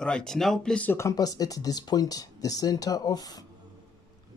right now place your compass at this point the center of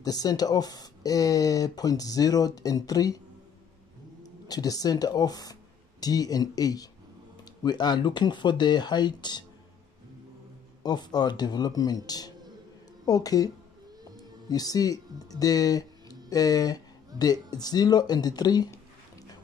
the center of uh, point 0 and 3 to the center of D and A. We are looking for the height of our development. Okay you see the uh, the 0 and the 3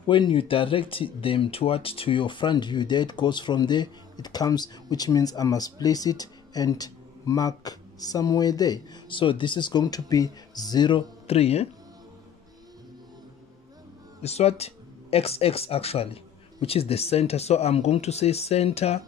when you direct them toward to your front view it goes from there it comes which means I must place it and mark somewhere there. So this is going to be 0 3 eh? it's what xx actually which is the center. So I'm going to say center.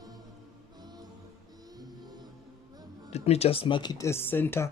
Let me just mark it as center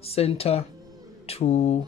center to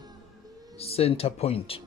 center point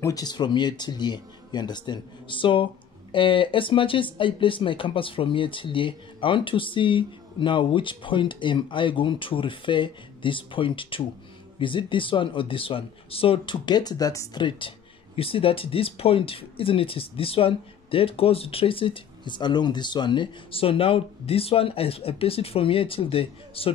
which is from here till here. You understand? So uh, as much as I place my compass from here till here I want to see now which point am I going to refer this point to. Is it this one or this one? So to get that straight you see that this point isn't it is this one? That goes to trace it is along this one eh? so now this one I, I place it from here till there. So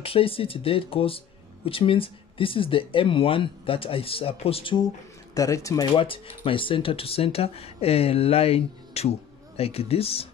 trace it there it goes which means this is the m1 that i supposed to direct my what? My center to center uh, line to like this.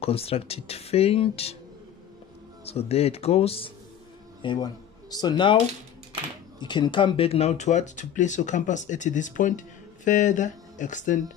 Construct it faint. So there it goes. A1 so now you can come back now to what? To place your compass at this point. Further extend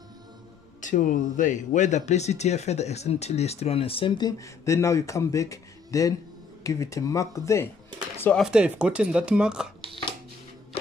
till there. Whether place it here further extend till it's still on the same thing. Then now you come back then give it a mark there. So after you've gotten that mark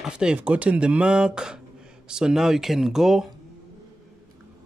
after you've gotten the mark so now you can go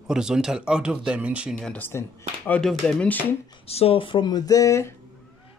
horizontal out of dimension you understand? Out of dimension. So from there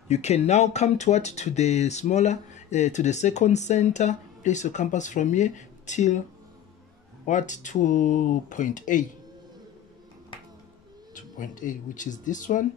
you can now come to what to the smaller uh, to the second center place your compass from here till what? to point A. to point A which is this one.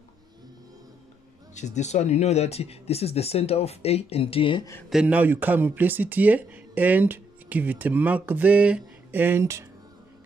Which is this one. You know that this is the center of A and D eh? then now you come and place it here and give it a mark there and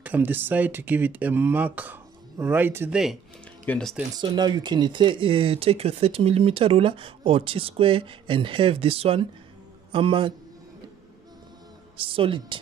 come side to give it a mark right there. You understand? So now you can uh, take your 30 millimeter ruler or t-square and have this one I'm a solid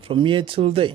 from here till there.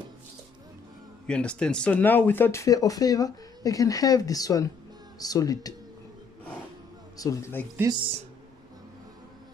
You understand? So now without fear or favor I can have this one solid. Solid like this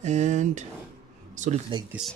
and solid like this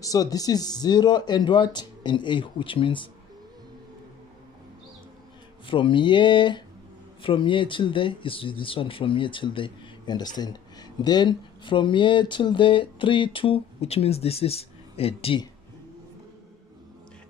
so this is zero and what? And a which means from here from here till there is this one from here till there you understand? Then from here till there 3 2 which means this is a d.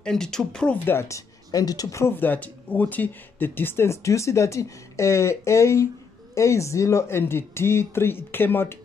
And to prove that and to prove that what the distance do you see that uh, a a0 and d3 it came out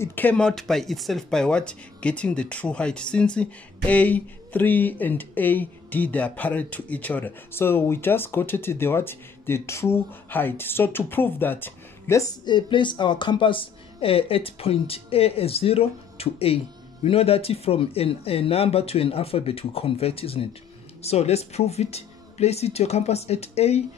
it came out by itself by what? Getting the true height. Since a3 and ad they are parallel to each other. So we just got it the what? The true height. So to prove that let's uh, place our compass uh, at point a, 0 to a. We know that from an, a number to an alphabet we convert isn't it? So let's prove it. Place it your compass at a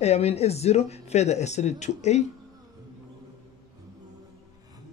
i mean s0 further extend it to a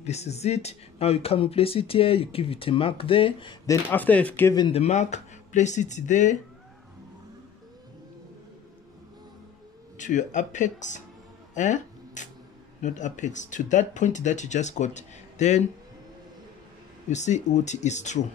this is it. Now you come and place it here you give it a mark there. Then after you've given the mark place it there to your apex eh? Not apex to that point that you just got. Then you see what is true.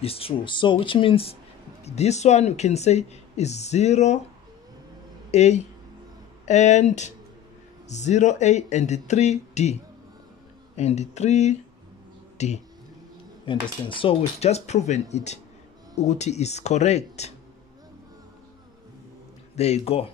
Is true. So which means this one you can say is 0 a and 0 a and 3 d and 3d you understand? So we've just proven it uti is correct. There you go.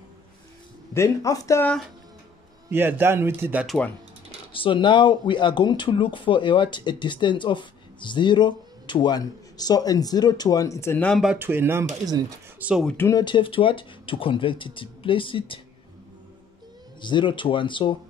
Then after we are done with that one so now we are going to look for a what? A distance of 0 to 1 so in 0 to 1 it's a number to a number isn't it? So we do not have to what? To convert it. Place it 0 to 1 so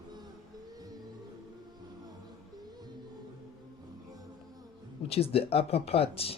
which is the upper part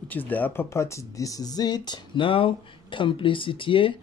which is the upper part this is it. Now come place it here.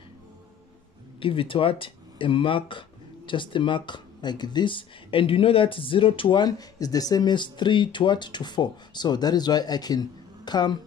Give it what? A mark just a mark like this. And you know that 0 to 1 is the same as 3 to what? To 4 so that is why I can come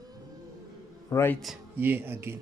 right here again.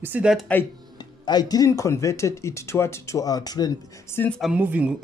You see that I I didn't converted it to what to our trend since I'm moving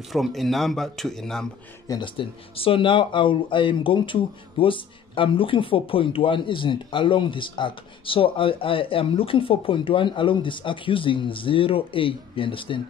uh, from a number to a number you understand? So now I'll, I am going to because I'm looking for point one isn't it along this arc? So I, I am looking for point one along this arc using 0a you understand?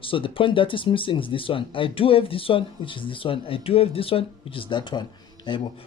So the point that is missing is this one. I do have this one which is this one. I do have this one which is that one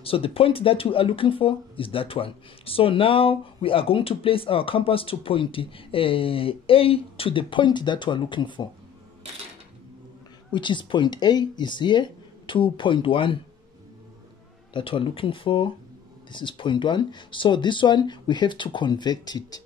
so the point that we are looking for is that one. So now we are going to place our compass to point uh, a to the point that we're looking for which is point a is here to point one that we're looking for. This is point one. So this one we have to convert it.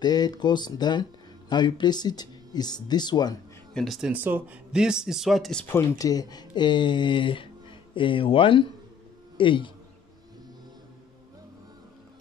There it goes done. Now you place it is this one. You understand? So this is what is point a, a, a. 1a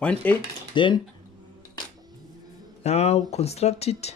1a then now construct it.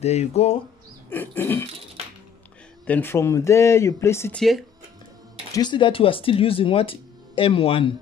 There you go. Then from there you place it here. Do you see that we are still using what? M1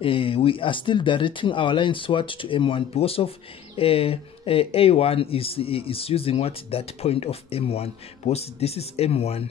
uh, we are still directing our line swat to m1 because of uh, uh, A1 is is using what? That point of M1 because this is M1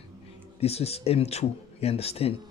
this is M2 you understand?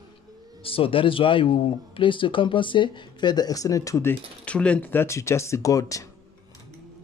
So that is why you place your compass further extended to the true length that you just got.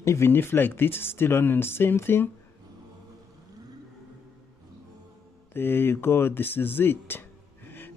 Even if like this still on the same thing. There you go this is it.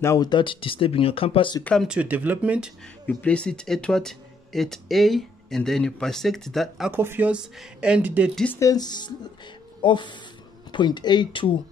Now without disturbing your compass you come to your development you place it at what? At a and then you bisect that arc of yours and the distance of point A to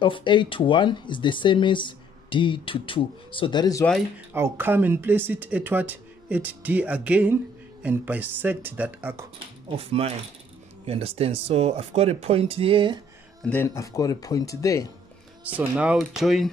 of A to 1 is the same as D to 2 so that is why I'll come and place it at what? At D again and bisect that arc of mine. You understand? So I've got a point here and then I've got a point there. So now join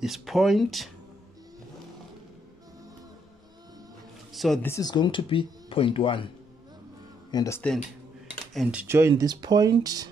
this point. So this is going to be point one. You understand? And join this point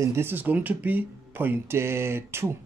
then this is going to be point uh, two.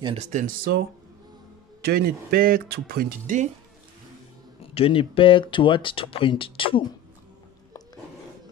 You understand? So join it back to point D. Join it back to what? To point two.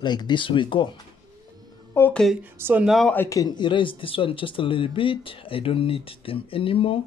Like this we go. Okay so now I can erase this one just a little bit. I don't need them anymore.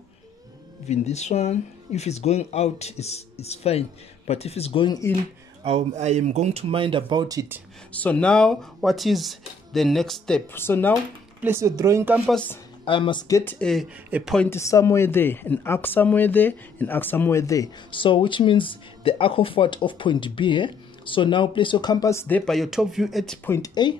Even this one. If it's going out it's it's fine. But if it's going in I'll, I am going to mind about it. So now what is the next step so now place your drawing compass I must get a, a point somewhere there, an arc somewhere there, an arc somewhere there. So which means the arc of what of point B. Eh? So now place your compass there by your top view at point A.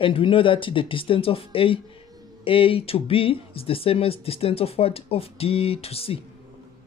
And we know that the distance of A a to B is the same as distance of what? Of D to C.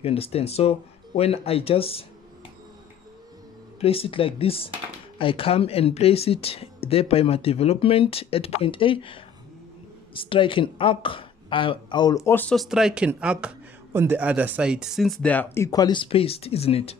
You understand? So when I just place it like this, I come and place it there by my development at point A, strike an arc. I, I will also strike an arc on the other side since they are equally spaced, isn't it?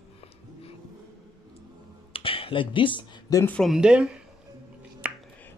Like this. Then from there,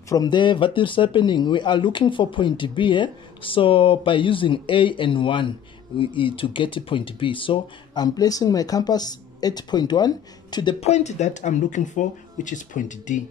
from there what is happening we are looking for point b eh? so by using a and 1 we, to get point b so i'm placing my compass at point 1 to the point that i'm looking for which is point d.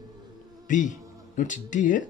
B not d eh?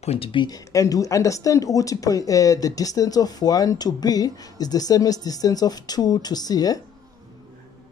point b. And we understand what point uh, the distance of 1 to b is the same as distance of 2 to c eh?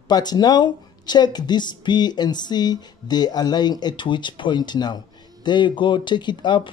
but now check this B and C. They are lying at which point now? There you go. Take it up.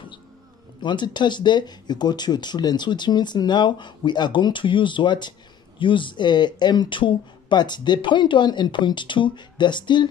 Once it touch there you go to your true length which means now we are going to use what? Use uh, M2 but the point 1 and point 2 they still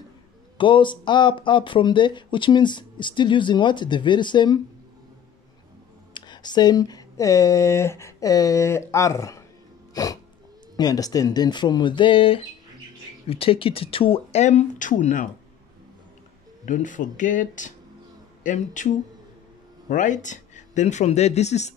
goes up up from there which means still using what the very same same uh, uh, R you understand then from there you take it to M2 now. Don't forget M2, right? Then from there, this is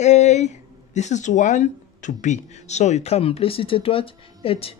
A, this is 1 to B. So you come place it at what? At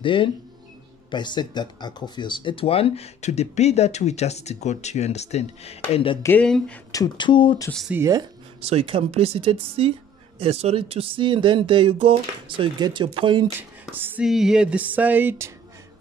then bisect that arc of yours. At 1 to the b that we just got you understand? And again to 2 to c eh? so you can place it at c. Uh, sorry to c and then there you go. So you get your point c here this side.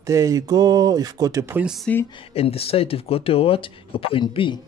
There you go. You've got your point c and the side you've got your what? Your point b.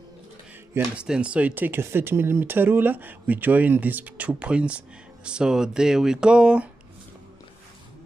You understand? So you take your 30 millimeter ruler. We join these two points. So there we go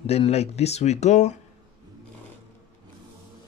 then like this we go.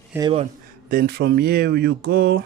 Here on then from here you go.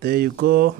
There you go.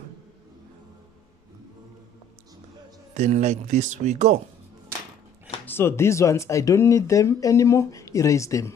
Then like this we go. So these ones i don't need them anymore. Erase them.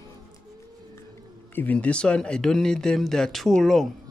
Even this one i don't need them. They are too long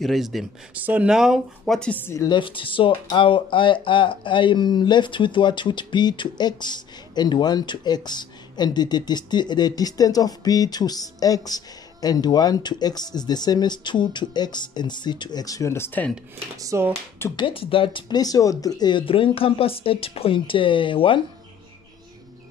erase them. So now what is left? So i i i am left with what? With b to x and 1 to x. And the, the, the distance of b to x and 1 to x is the same as 2 to x and c to x. You understand? So to get that place your uh, drawing compass at point uh, 1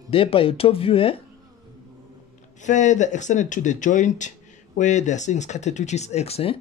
there by your top view eh? further extended to the joint where the thing is scattered which is x eh?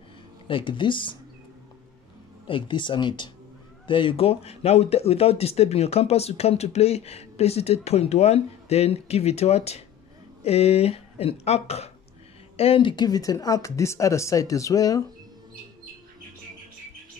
Like this. Like this and it. There you go. Now without disturbing your compass you come to play place it at point one then give it what? A an arc. And give it an arc this other side as well.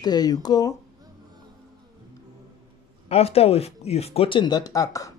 There you go. After we've you've gotten that arc.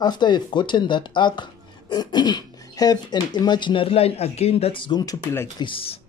After you've gotten that arc have an imaginary line again that's going to be like this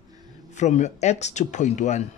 from your x to point one.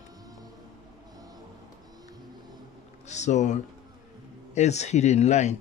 So it's hidden line.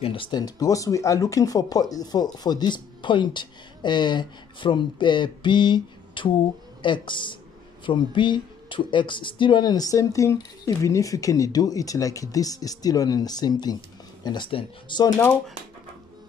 You understand? Because we are looking for for for this point uh, from uh, b to x. From b to x still and the same thing. Even if you can do it like this is still and the same thing. You understand? So now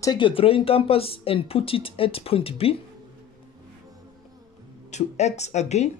take your drawing compass and put it at point b to x again.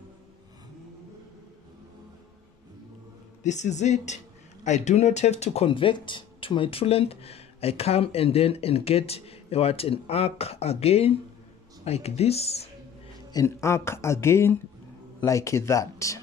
This is it. I do not have to convert to my true length. I come and then and get what an arc again like this. An arc again like that.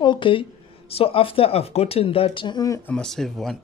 Okay. So after I've gotten that uh, I must have one.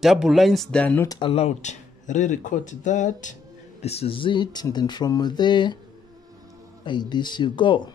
Double lines they are not allowed. Re-record that. This is it. And then from there like this you go?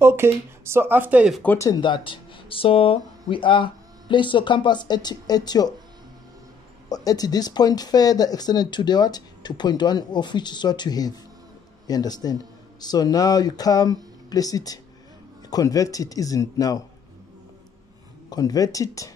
Okay so after you've gotten that so we are place your compass at, at your at this point further extended to the what? To point one of which is what you have. You understand? So now you come place it convert it isn't now? Convert it.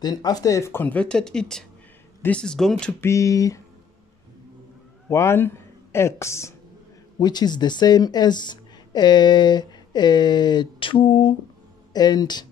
Then after you've converted it this is going to be 1x which is the same as uh, uh, 2 and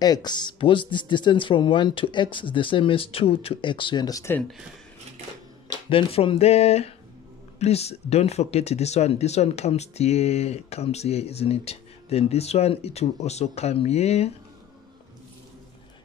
x. Because this distance from 1 to x is the same as 2 to x you understand? Then from there please don't forget this one. This one comes here comes here isn't it? Then this one it will also come here.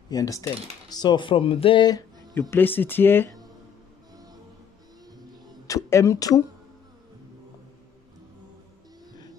You understand? So from there you place it here to m2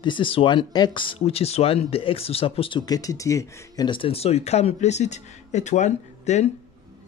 this is 1x which is 1 the x is supposed to get it here. You understand? So you come and place it at 1 then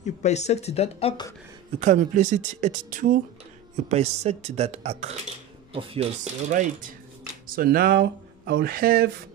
you bisect that arc. You come and place it at 2 you bisect that arc of yours. All right so now i will have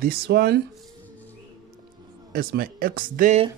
this one as my x there.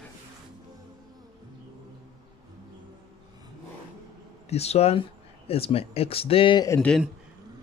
This one as my x there and then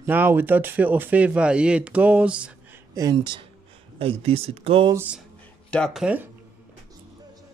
now without fear or favor here it goes and like this it goes darker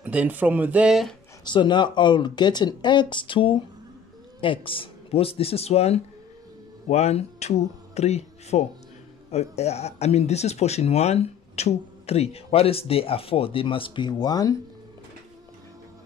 then from there so now I'll get an x to x. Because this is one one two three four. Uh, I mean this is portion one two three. What is there are four? There must be one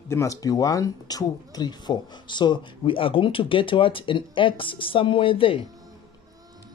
there must be one two three four. So we are going to get what? An x somewhere there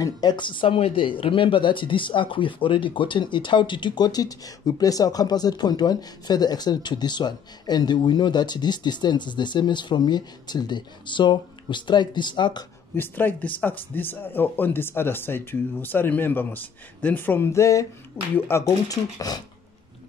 and x somewhere there. Remember that this arc we've already gotten it. How did you got it? We place our compass at point one further extend to this one. And we know that this distance is the same as from here till there. So we strike this arc we strike this arc this uh, on this other side. You also remember most then from there you are going to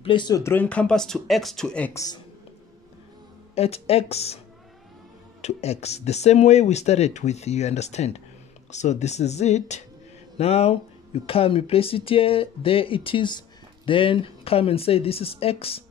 place your drawing compass to x to x. At x to x. The same way we started with you understand so this is it. Now you come you place it here. There it is. Then come and say this is x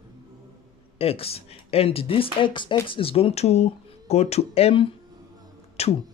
x. And this x x is going to go to m2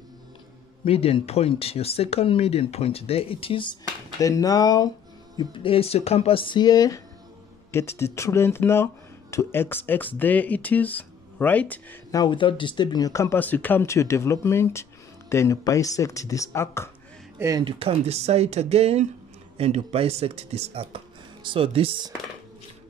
median point. Your second median point. There it is. Then now you place your compass here. Get the true length now to xx there it is. Right? Now without disturbing your compass you come to your development then you bisect this arc and you come this side again and you bisect this arc. So this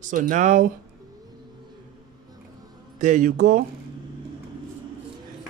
so now there you go.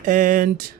And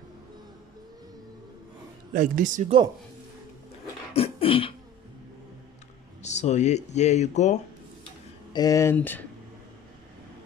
like this you go. So yeah, you go. And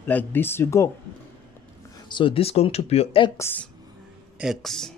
like this you go. So this is going to be your x x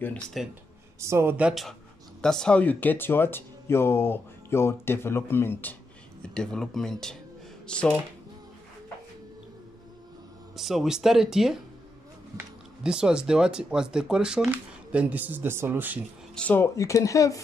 you understand? So that that's how you get your your your development. Your development. So so we started here. This was the what was the question. Then this is the solution. So you can have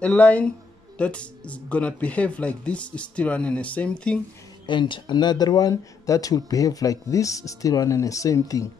a line that is gonna behave like this is still running the same thing and another one that will behave like this still running the same thing.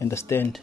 Understand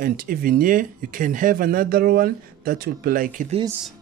and even here you can have another one that will be like this.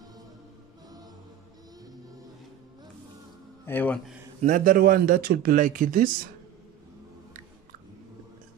Want another one that will be like this.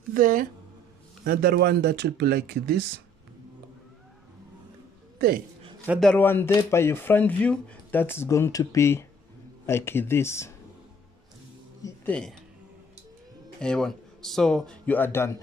There. Another one that will be like this. There. Another one there by your front view that's going to be like this. There. A1 so you are done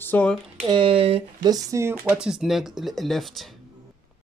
so uh, let's see what is next left